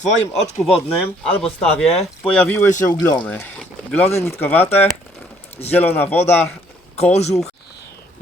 Twoim oczku wodnym albo stawie pojawiły się glony. Glony nitkowate, zielona woda, kożuch,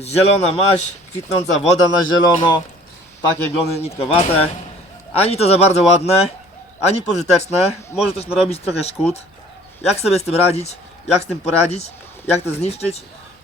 zielona maź, kwitnąca woda na zielono, takie glony nitkowate. Ani to za bardzo ładne, ani pożyteczne, może też narobić trochę szkód. Jak sobie z tym radzić, jak z tym poradzić, jak to zniszczyć,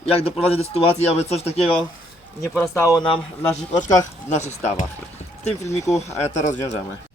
jak doprowadzić do sytuacji, aby coś takiego nie porastało nam w naszych oczkach, w naszych stawach. W tym filmiku to rozwiążemy.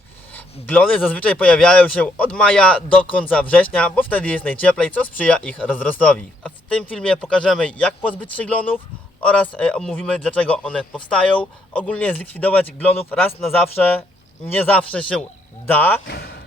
Glony zazwyczaj pojawiają się od maja do końca września, bo wtedy jest najcieplej, co sprzyja ich rozrostowi. W tym filmie pokażemy, jak pozbyć się glonów oraz e, omówimy, dlaczego one powstają. Ogólnie zlikwidować glonów raz na zawsze nie zawsze się da.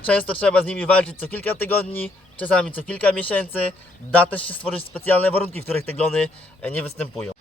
Często trzeba z nimi walczyć co kilka tygodni, czasami co kilka miesięcy. Da też się stworzyć specjalne warunki, w których te glony e, nie występują.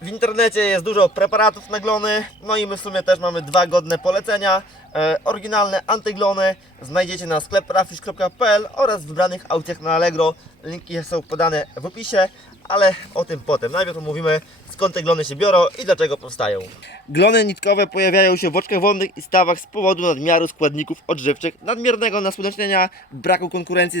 W internecie jest dużo preparatów na glony, no i my w sumie też mamy dwa godne polecenia. E, oryginalne antyglony znajdziecie na skleprafish.pl oraz w wybranych aukcjach na Allegro. Linki są podane w opisie, ale o tym potem. Najpierw omówimy skąd te glony się biorą i dlaczego powstają. Glony nitkowe pojawiają się w oczkach wodnych i stawach z powodu nadmiaru składników odżywczych, nadmiernego nasłonecznienia, braku konkurencji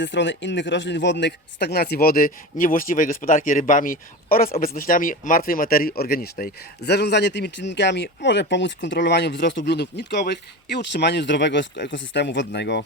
ze strony innych roślin wodnych, stagnacji wody, niewłaściwej gospodarki rybami oraz obecnościami martwej materii organicznej. Zarządzanie tymi czynnikami może pomóc w kontrolowaniu wzrostu glonów nitkowych i utrzymaniu zdrowego ekosystemu wodnego.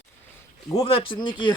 Główne czynniki e,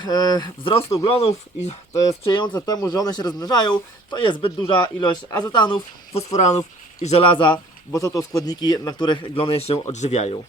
wzrostu glonów i to jest sprzyjające temu, że one się rozmnażają, to jest zbyt duża ilość azotanów, fosforanów i żelaza, bo są to składniki, na których glony się odżywiają.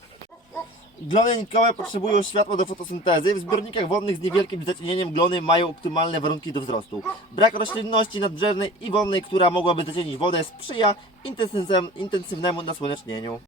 Glony nitkowe potrzebują światła do fotosyntezy. W zbiornikach wodnych z niewielkim zacienieniem glony mają optymalne warunki do wzrostu. Brak roślinności nadbrzeżnej i wodnej, która mogłaby zacienić wodę, sprzyja intensywnem- intensywnemu nasłonecznieniu.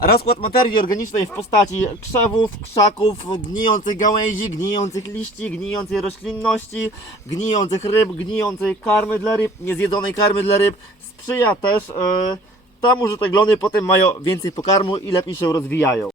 Rozkład materii organicznej w postaci krzewów, krzaków, gnijących gałęzi, gnijących liści, gnijącej roślinności, gnijących ryb, gnijącej karmy dla ryb, niezjedzonej karmy dla ryb sprzyja też e, temu, że te glony potem mają więcej pokarmu i lepiej się rozwijają.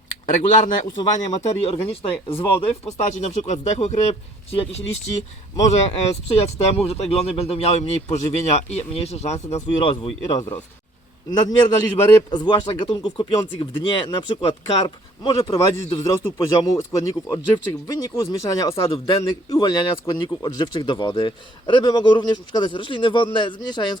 Regularne usuwanie materii organicznej z wody w postaci np. zdechłych ryb czy jakichś liści może e, sprzyjać temu, że te glony będą miały mniej pożywienia i mniejsze szanse na swój rozwój i rozrost. Nadmierna liczba ryb, zwłaszcza gatunków kopiących w dnie, np. karp, może prowadzić do wzrostu poziomu składników odżywczych w wyniku zmieszania osadów dennych i uwalniania składników odżywczych do wody. Ryby mogą również uszkadzać rośliny wodne, zmniejszając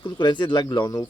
konkurencję dla glonów.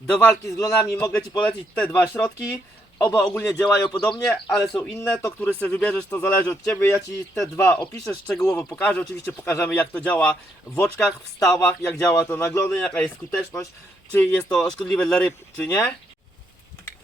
Do walki z glonami mogę Ci polecić te dwa środki. Oba ogólnie działają podobnie, ale są inne. To, który sobie wybierzesz, to zależy od Ciebie. Ja Ci te dwa opiszę, szczegółowo pokażę. Oczywiście pokażemy, jak to działa w oczkach, w stawach, jak działa to na glony, jaka jest skuteczność, czy jest to szkodliwe dla ryb, czy nie.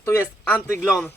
Tu jest Antyglon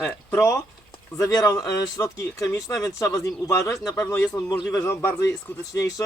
e, Pro. Zawiera on e, środki chemiczne, więc trzeba z nim uważać. Na pewno jest on możliwe, że on bardziej skuteczniejszy.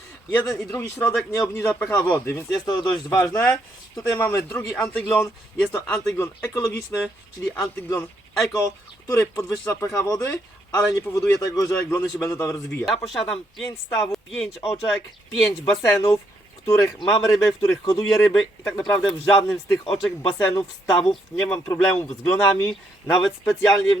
Jeden i drugi środek nie obniża pH wody, więc jest to dość ważne. Tutaj mamy drugi antyglon. Jest to antyglon ekologiczny, czyli antyglon eko, który podwyższa pH wody, ale nie powoduje tego, że glony się będą tam rozwijać. Ja posiadam 5 stawów, 5 oczek, 5 basenów, których mam ryby, w których hoduję ryby i tak naprawdę w żadnym z tych oczek, basenów, stawów nie mam problemów z glonami. Nawet specjalnie w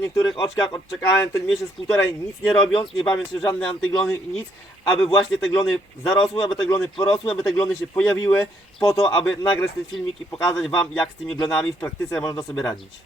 niektórych oczkach odczekałem ten miesiąc, półtorej nic nie robiąc, nie bawiąc się żadne antyglony i nic, aby właśnie te glony zarosły, aby te glony porosły, aby te glony się pojawiły, po to, aby nagrać ten filmik i pokazać Wam, jak z tymi glonami w praktyce można sobie radzić.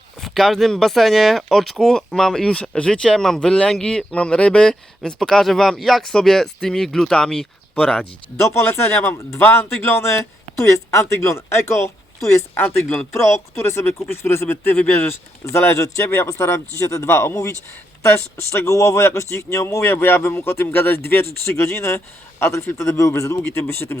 W każdym basenie, oczku mam już życie, mam wylęgi, mam ryby, więc pokażę Wam jak sobie z tymi glutami poradzić. Do polecenia mam dwa antyglony, tu jest antyglon Eco, tu jest antyglon Pro, który sobie kupisz, który sobie Ty wybierzesz, zależy od Ciebie, ja postaram Ci się te dwa omówić. Też szczegółowo jakoś ich nie omówię, bo ja bym mógł o tym gadać 2 czy 3 godziny, a ten film wtedy byłby za długi, Ty byś się tym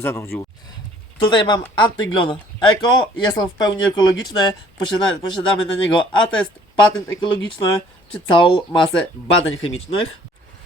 zanudził. Tutaj mam Antyglon Eco, jest on w pełni ekologiczny, posiada, posiadamy na niego atest, patent ekologiczny, czy całą masę badań chemicznych.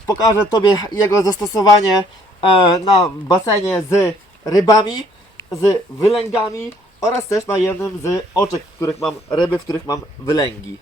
Pokażę Tobie jego zastosowanie e, na basenie z rybami, z wylęgami oraz też na jednym z oczek, w których mam ryby, w których mam wylęgi.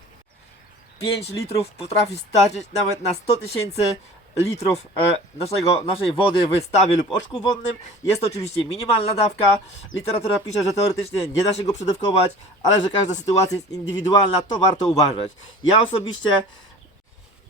5 litrów potrafi starczyć nawet na 100 tysięcy litrów e, naszego, naszej wody w stawie lub oczku wodnym. Jest to oczywiście minimalna dawka. Literatura pisze, że teoretycznie nie da się go przedawkować, ale że każda sytuacja jest indywidualna, to warto uważać. Ja osobiście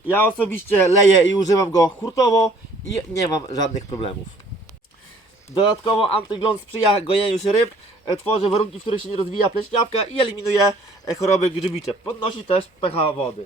ja osobiście leję i używam go hurtowo i nie mam żadnych problemów. Dodatkowo antyglon sprzyja gojeniu się ryb, e, tworzy warunki, w których się nie rozwija pleśniawka i eliminuje e, choroby grzybicze. Podnosi też pH wody.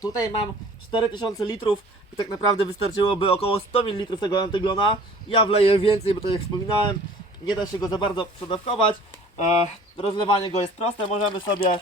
Tutaj mam 4000 litrów i tak naprawdę wystarczyłoby około 100 ml tego antyglona. Ja wleję więcej, bo to jak wspominałem, nie da się go za bardzo przedawkować. E, rozlewanie go jest proste, możemy sobie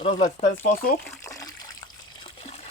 rozlać w ten sposób.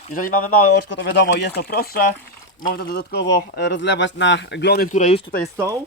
Jeżeli mamy małe oczko, to wiadomo, jest to prostsze. Można dodatkowo e, rozlewać na glony, które już tutaj są.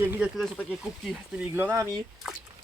Jak widać, tutaj są takie kubki z tymi glonami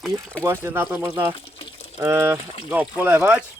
i właśnie na to można e, go polewać.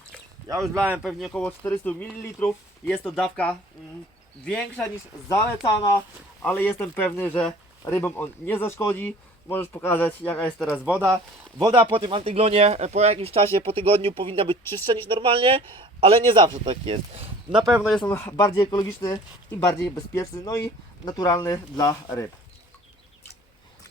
Ja już wlałem pewnie około 400 ml. Jest to dawka mm, większa niż zalecana, ale jestem pewny, że rybom on nie zaszkodzi. Możesz pokazać jaka jest teraz woda. Woda po tym antyglonie e, po jakimś czasie, po tygodniu powinna być czystsza niż normalnie, ale nie zawsze tak jest. Na pewno jest on bardziej ekologiczny i bardziej bezpieczny, no i naturalny dla ryb.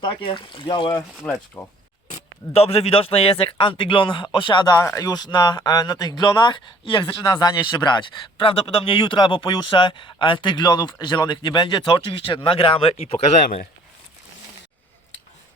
Takie białe mleczko. Dobrze widoczne jest jak antyglon osiada już na, e, na tych glonach i jak zaczyna za nie się brać. Prawdopodobnie jutro albo pojutrze e, tych glonów zielonych nie będzie, co oczywiście nagramy i pokażemy.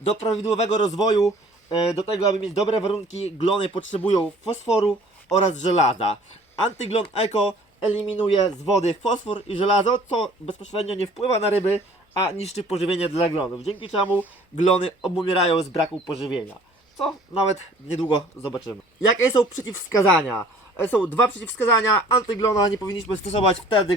Do prawidłowego rozwoju, e, do tego aby mieć dobre warunki, glony potrzebują fosforu oraz żelaza. Antyglon Eco eliminuje z wody fosfor i żelazo, co bezpośrednio nie wpływa na ryby, a niszczy pożywienie dla glonów, dzięki czemu glony obumierają z braku pożywienia. Co nawet niedługo zobaczymy. Jakie są przeciwwskazania? E, Są dwa przeciwwskazania. Antyglona nie powinniśmy stosować wtedy,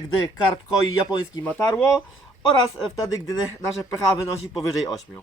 gdy karp koi japoński matarło oraz e, wtedy, gdy nasze pH wynosi powyżej 8.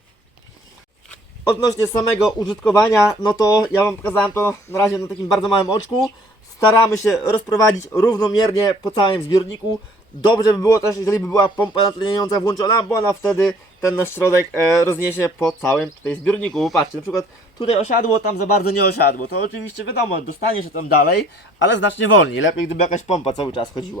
Odnośnie samego użytkowania, no to ja Wam pokazałem to na razie na takim bardzo małym oczku. Staramy się rozprowadzić równomiernie po całym zbiorniku. Dobrze by było też, jeżeli by była pompa natleniająca włączona, bo ona wtedy ten nasz środek e, rozniesie po całym tutaj zbiorniku. Patrzcie, na przykład tutaj osiadło, tam za bardzo nie osiadło. To oczywiście wiadomo, dostanie się tam dalej, ale znacznie wolniej. Lepiej gdyby jakaś pompa cały czas chodziła.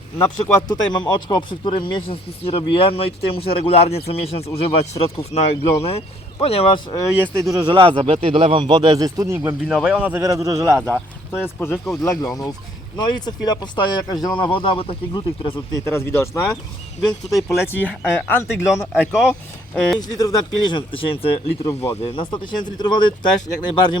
Na przykład tutaj mam oczko, przy którym miesiąc nic nie robiłem, no i tutaj muszę regularnie co miesiąc używać środków na glony, ponieważ y, jest tutaj dużo żelaza, bo ja tutaj dolewam wodę ze studni głębinowej, ona zawiera dużo żelaza, to jest pożywką dla glonów. No i co chwila powstaje jakaś zielona woda, albo takie gluty, które są tutaj teraz widoczne, więc tutaj poleci e, Antyglon Eco, e, 5 litrów na 50 tysięcy litrów wody. Na 100 tysięcy litrów wody też jak najbardziej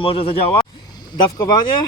może zadziała. Dawkowanie,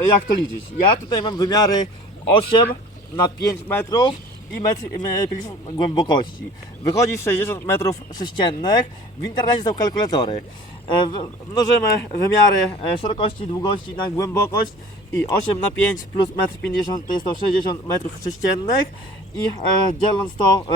e, jak to liczyć? Ja tutaj mam wymiary 8 na 5 metrów i metr 50 głębokości. Wychodzi 60 metrów sześciennych. W internecie są kalkulatory. E, Mnożymy wymiary e, szerokości, długości na głębokość i 8 na 5 plus 1,50 m to jest to 60 metrów sześciennych i e, dzieląc to,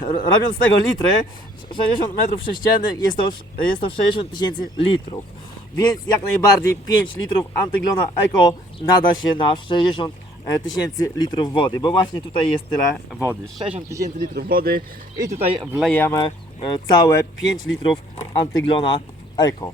robiąc tego litry, 60 metrów sześciennych jest to, jest to 60 tysięcy litrów. Więc jak najbardziej 5 litrów Antyglona Eco nada się na 60 e, tysięcy litrów wody, bo właśnie tutaj jest tyle wody. 60 tysięcy litrów wody i tutaj wlejemy e, całe 5 litrów Antyglona Eco.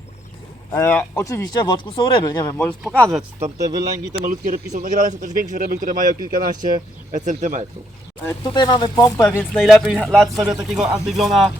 E, oczywiście w oczku są ryby, nie wiem, możesz pokazać, tam te wylęgi, te malutkie rybki są nagrane, są też większe ryby, które mają kilkanaście e, centymetrów. E, tutaj mamy pompę, więc najlepiej lać sobie takiego Antyglona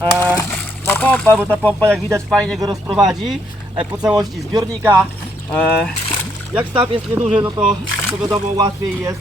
e, na pompę, bo ta pompa jak widać fajnie go rozprowadzi e, po całości zbiornika. E, jak staw jest nieduży, no to, to wiadomo łatwiej jest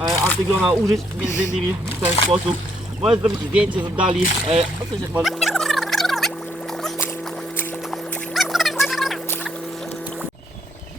e, Antyglona użyć między innymi w ten sposób. Możesz zrobić zdjęcie z oddali, e, o.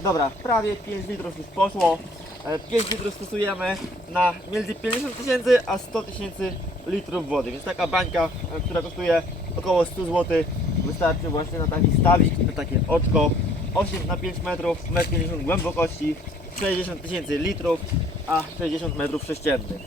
Dobra, prawie 5 litrów już poszło. E, 5 litrów stosujemy na między 50 tysięcy a 100 tysięcy litrów wody, więc taka bańka, e, która kosztuje około 100 zł wystarczy właśnie na taki stawik, na takie oczko 8 na 5 metrów, 1,50 m głębokości, 60 tysięcy litrów, a 60 metrów sześciennych.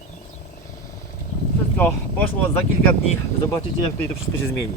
Wszystko poszło, za kilka dni zobaczycie jak tutaj to wszystko się zmieni.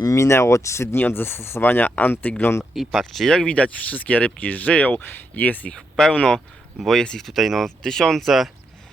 Minęło 3 dni od zastosowania antyglon i patrzcie, jak widać wszystkie rybki żyją, jest ich pełno, bo jest ich tutaj no tysiące.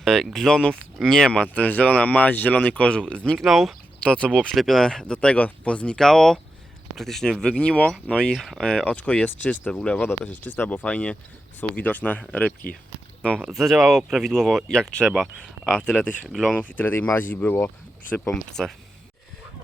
E, Glonów nie ma, ten zielona maź, zielony kożuch zniknął. To co było przylepione do tego poznikało, praktycznie wygniło, no i e, oczko jest czyste, w ogóle woda też jest czysta, bo fajnie są widoczne rybki. No, zadziałało prawidłowo jak trzeba, a tyle tych glonów i tyle tej mazi było przy pompce.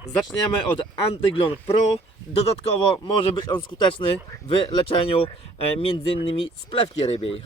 Zaczniemy od Antyglon Pro. Dodatkowo może być on skuteczny w leczeniu e, m.in. splewki rybiej.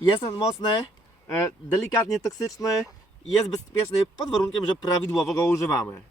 Jest on mocny, e, delikatnie toksyczny jest bezpieczny pod warunkiem, że prawidłowo go używamy.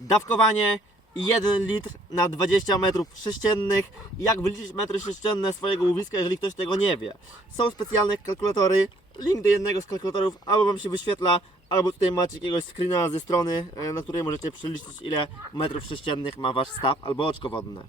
Dawkowanie 1 litr na 20 metrów sześciennych. Jak wyliczyć metry sześcienne swojego łowiska, jeżeli ktoś tego nie wie? Są specjalne kalkulatory. Link do jednego z kalkulatorów albo Wam się wyświetla, albo tutaj macie jakiegoś screena ze strony, e, na której możecie przeliczyć ile metrów sześciennych ma Wasz staw albo oczko wodne.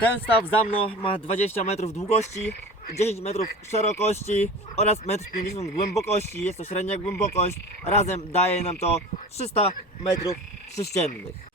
Ten staw za mną ma 20 metrów długości, 10 metrów szerokości oraz 1,50 m głębokości. Jest to średnia głębokość. Razem daje nam to 300 metrów sześciennych.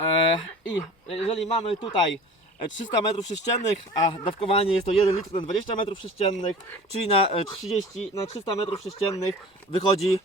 E, I jeżeli mamy tutaj e, 300 metrów sześciennych, a dawkowanie jest to 1 litr na 20 metrów sześciennych, czyli na e, 30 na 300 metrów sześciennych wychodzi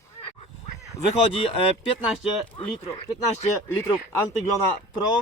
wychodzi e, 15 litrów 15 litrów Antyglona Pro.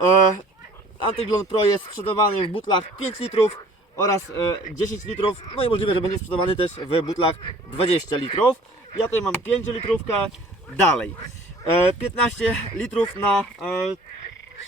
E, Antyglon Pro jest sprzedawany w butlach 5 litrów oraz e, 10 litrów. No i możliwe, że będzie sprzedawany też w butlach 20 litrów. Ja tutaj mam 5 litrówkę. Dalej. E, 15 litrów na e,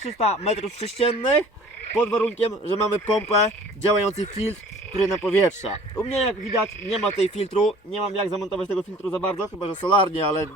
300 metrów sześciennych pod warunkiem, że mamy pompę, działający filtr, który na powietrza. U mnie jak widać nie ma tej filtru, nie mam jak zamontować tego filtru za bardzo, chyba że solarnie, ale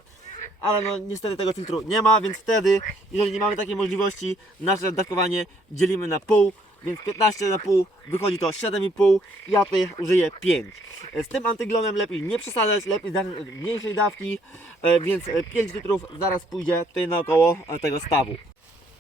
ale no niestety tego filtru nie ma, więc wtedy, jeżeli nie mamy takiej możliwości, nasze dawkowanie dzielimy na pół, więc 15 na pół wychodzi to 7,5, ja tutaj użyję 5. Z tym antyglonem lepiej nie przesadzać, lepiej dać mniejszej dawki, e, więc e, 5 litrów zaraz pójdzie tutaj naokoło e, tego stawu.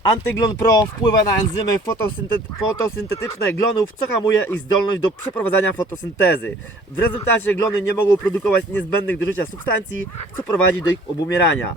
Antyglon Pro wpływa na enzymy fotosyntet- fotosyntetyczne glonów, co hamuje ich zdolność do przeprowadzania fotosyntezy. W rezultacie glony nie mogą produkować niezbędnych do życia substancji, co prowadzi do ich obumierania.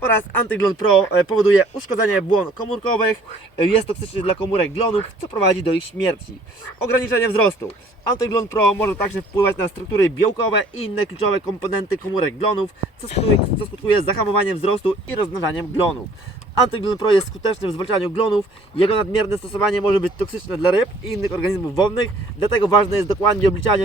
Oraz Antyglon Pro e, powoduje uszkodzenie błon komórkowych, e, jest toksyczny dla komórek glonów, co prowadzi do ich śmierci. Ograniczenie wzrostu. Antyglon Pro może także wpływać na struktury białkowe i inne kluczowe komponenty komórek glonów, co skutkuje, co skutkuje zahamowaniem wzrostu i rozmnażaniem glonów. Antyglon Pro jest skuteczny w zwalczaniu glonów. Jego nadmierne stosowanie może być toksyczne dla ryb i innych organizmów wodnych, dlatego ważne jest dokładnie obliczanie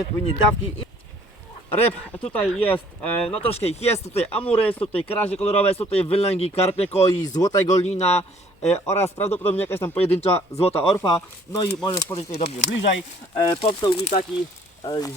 odpowiedniej dawki. Ryb tutaj jest, e, no troszkę ich jest, tutaj amury, tutaj karazie kolorowe, tutaj wylęgi, karpie koi, złotego lina e, oraz prawdopodobnie jakaś tam pojedyncza złota orfa. No i możesz podejść tutaj do mnie bliżej. E, powstał mi taki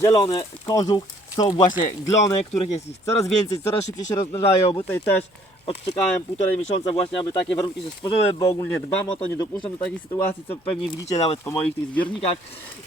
zielony kożuch. Są właśnie glony, których jest ich coraz więcej, coraz szybciej się rozmnażają, bo tutaj też odczekałem półtorej miesiąca właśnie, aby takie warunki się stworzyły, bo ogólnie dbam o to, nie dopuszczam do takiej sytuacji, co pewnie widzicie nawet po moich tych zbiornikach.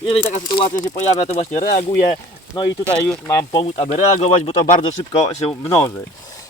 Jeżeli taka sytuacja się pojawia, to właśnie reaguję. No i tutaj już mam pomóc, aby reagować, bo to bardzo szybko się mnoży.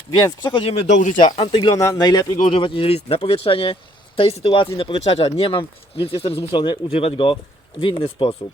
Więc przechodzimy do użycia antyglona. Najlepiej go używać, jeżeli jest na powietrzenie. W tej sytuacji na powietrzacza nie mam, więc jestem zmuszony używać go w inny sposób.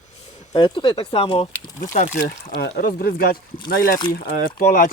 E, tutaj tak samo wystarczy e, rozbryzgać. Najlepiej e, polać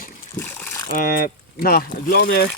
na glony,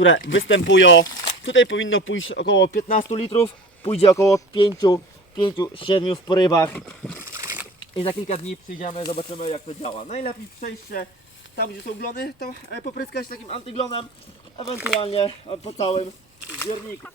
które występują. Tutaj powinno pójść około 15 litrów, pójdzie około 5-7 w porywach. I za kilka dni przyjdziemy, zobaczymy jak to działa. Najlepiej przejść się tam, gdzie są glony, to e, popryskać takim antyglonem, ewentualnie po całym zbiorniku.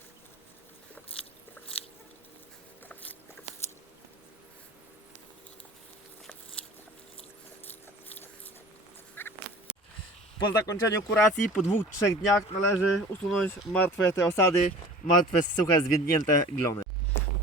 Po zakończeniu kuracji, po dwóch, trzech dniach należy usunąć martwe te osady, martwe, suche, zwiędnięte glony.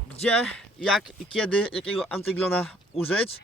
Gdzie, jak i kiedy, jakiego antyglona użyć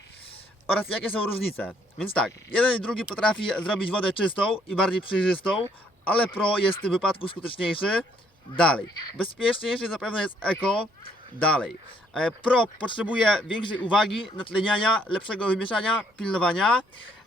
oraz jakie są różnice. Więc tak, jeden i drugi potrafi zrobić wodę czystą i bardziej przejrzystą, ale Pro jest w tym wypadku skuteczniejszy. Dalej, bezpieczniejszy zapewne jest Eco. Dalej, E, Pro potrzebuje większej uwagi, natleniania, lepszego wymieszania, pilnowania.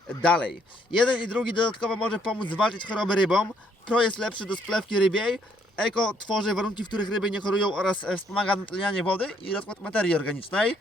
Dalej, jeden i drugi dodatkowo może pomóc zwalczyć choroby rybom. Pro jest lepszy do splewki rybiej. Eko tworzy warunki, w których ryby nie chorują oraz e, wspomaga natlenianie wody i rozkład materii organicznej.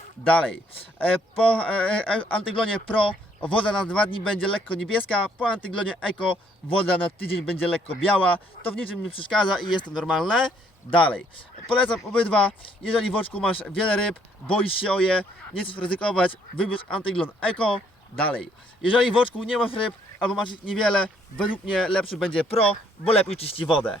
Dalej, e, po e, antyglonie Pro woda na dwa dni będzie lekko niebieska, po antyglonie Eko woda na tydzień będzie lekko biała. To w niczym nie przeszkadza i jest to normalne. Dalej, polecam obydwa. Jeżeli w oczku masz wiele ryb, boisz się o je, nie chcesz ryzykować, wybierz antyglon Eko. Dalej, jeżeli w oczku nie masz ryb albo masz ich niewiele, według mnie lepszy będzie Pro, bo lepiej czyści wodę.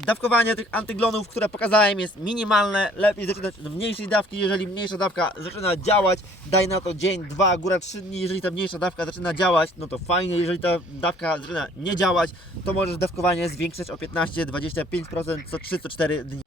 Dawkowanie tych antyglonów, które pokazałem jest minimalne, lepiej zaczynać od mniejszej dawki, jeżeli mniejsza dawka zaczyna działać, daj na to dzień, dwa, góra trzy dni, jeżeli ta mniejsza dawka zaczyna działać, no to fajnie, jeżeli ta dawka zaczyna nie działać, to możesz dawkowanie zwiększać o 15-25% co 3-4 dni.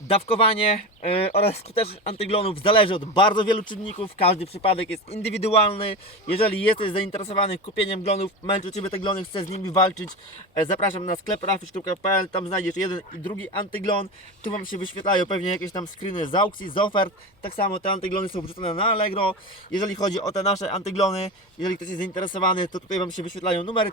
Dawkowanie e, oraz skuteczność antyglonów zależy od bardzo wielu czynników. Każdy przypadek jest indywidualny. Jeżeli jesteś zainteresowany kupieniem glonów, męczą Ciebie te glony, chcesz z nimi walczyć, e, zapraszam na sklep rafisz.pl. Tam znajdziesz jeden i drugi antyglon. Tu Wam się wyświetlają pewnie jakieś tam screeny z aukcji, z ofert. Tak samo te antyglony są wrzucone na Allegro. Jeżeli chodzi o te nasze antyglony, jeżeli ktoś jest zainteresowany, to tutaj Wam się wyświetlają numery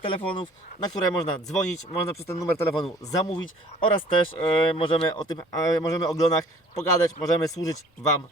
telefonów, na które można dzwonić, można przez ten numer telefonu zamówić oraz też e, możemy o tym, e, możemy o glonach pogadać, możemy służyć Wam.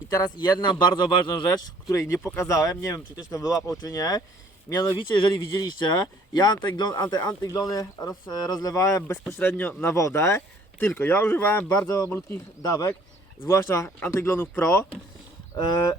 I teraz jedna bardzo ważna rzecz, której nie pokazałem, nie wiem czy ktoś to wyłapał czy nie. Mianowicie, jeżeli widzieliście, ja antyglon, anty, antyglony roz, rozlewałem bezpośrednio na wodę, tylko ja używałem bardzo malutkich dawek, zwłaszcza antyglonów Pro. E,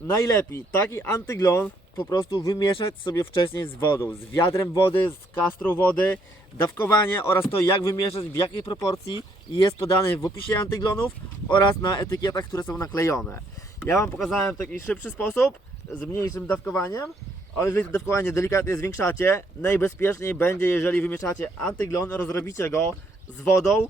najlepiej taki antyglon po prostu wymieszać sobie wcześniej z wodą, z wiadrem wody, z kastrą wody, dawkowanie oraz to jak wymieszać, w jakiej proporcji jest podane w opisie antyglonów oraz na etykietach, które są naklejone. Ja Wam pokazałem taki szybszy sposób z mniejszym dawkowaniem, ale jeżeli to dawkowanie delikatnie zwiększacie, najbezpieczniej będzie, jeżeli wymieszacie antyglon, rozrobicie go z wodą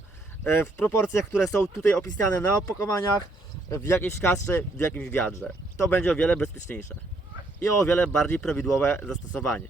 e, w proporcjach, które są tutaj opisane na opakowaniach, w jakiejś kastrze, w jakimś wiadrze. To będzie o wiele bezpieczniejsze i o wiele bardziej prawidłowe zastosowanie.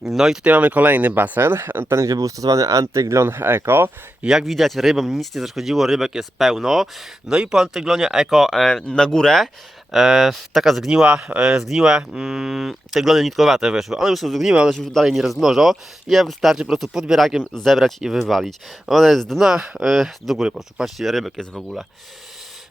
No i tutaj mamy kolejny basen, ten gdzie był stosowany antyglon Eco. Jak widać rybom nic nie zaszkodziło, rybek jest pełno. No i po antyglonie Eco e, na górę e, taka zgniła, e, zgniłe mm, te glony nitkowate wyszły. One już są zgniłe, one się już dalej nie rozmnożą je wystarczy po prostu podbierakiem zebrać i wywalić. One z dna e, do góry poszły. Patrzcie rybek jest w ogóle.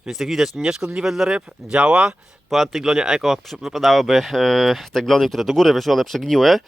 Więc jak widać nieszkodliwe dla ryb, działa. Po antyglonie przy- wypadałyby e, te glony, które do góry wyszły, one przegniły,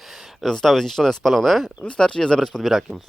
zostały zniszczone, spalone. Wystarczy je zebrać podbierakiem.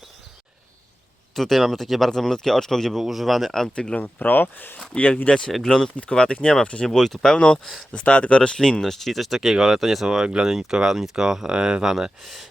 Tutaj mamy takie bardzo malutkie oczko, gdzie był używany antyglon Pro i jak widać glonów nitkowatych nie ma, wcześniej było ich tu pełno, została tylko roślinność, czyli coś takiego, ale to nie są glony nitkowa, nitkowane,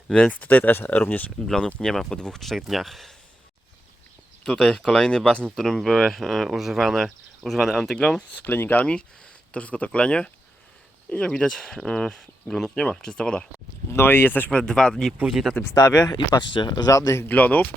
więc tutaj też również glonów nie ma po dwóch, trzech dniach. Tutaj kolejny basen, w którym były e, używane, używany antyglon z klenikami. To wszystko to klenie. I jak widać, e, glonów nie ma, czysta woda. No i jesteśmy dwa dni później na tym stawie i patrzcie, żadnych glonów,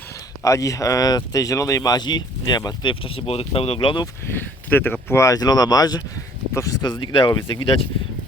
ani e, tej zielonej mazi nie ma. Tutaj wcześniej było tych pełno glonów, tutaj taka płała zielona maź, to wszystko zniknęło, więc jak widać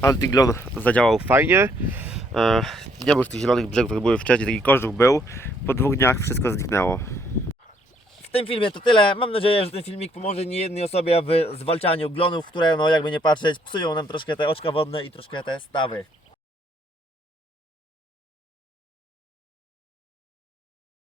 antyglon zadziałał fajnie. Nie ma już tych zielonych brzegów, jak były wcześniej, taki kożuch był. Po dwóch dniach wszystko zniknęło. Tym filmie to tyle. Mam nadzieję, że ten filmik pomoże niejednej osobie w zwalczaniu glonów, które no jakby nie patrzeć psują nam troszkę te oczka wodne i troszkę te stawy.